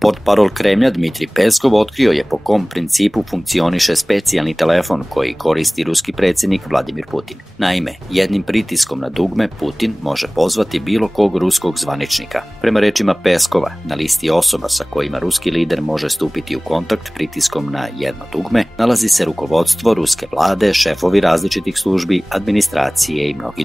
Portparol Kremlja Dmitri Peskov otkrio je po kom principu funkcioniše specijalni telefon koji koristi ruski predsjednik Vladimir Putin. Naime, jednim pritiskom na dugme Putin može pozvati bilo kog ruskog zvaničnika. Prema rečima Peskova, na listi osoba sa kojima ruski lider može stupiti u kontakt pritiskom na jedno dugme, nalazi se rukovodstvo ruske vlade, šefovi različitih službi, administracije i mnogi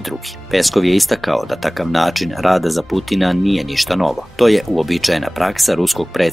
drugi. Peskov je istakao da takav način rada za Putina nije ništa novo. To je uobičajena praksa ruskog predsjednika.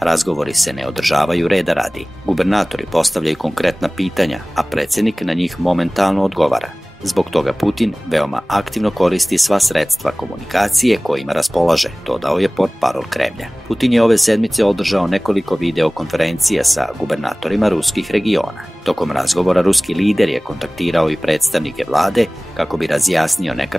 Razgovori se ne održavaju reda radi. Gubernatori postavljaju konkretna pitanja, a predsjednik na njih momentalno odgovara. Zbog toga Putin veoma aktivno koristi sva sredstva komunikacije kojima raspolaže, dodao je pod parol Kremlja. Putin je ove sedmice održao nekoliko videokonferencija sa gubernatorima ruskih regiona. Tokom razgovora ruski lider je kontaktirao i predstavnike vlade kako bi razjasnio neka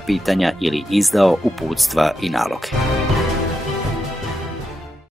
pitanja ili izdao uputstva i naloge.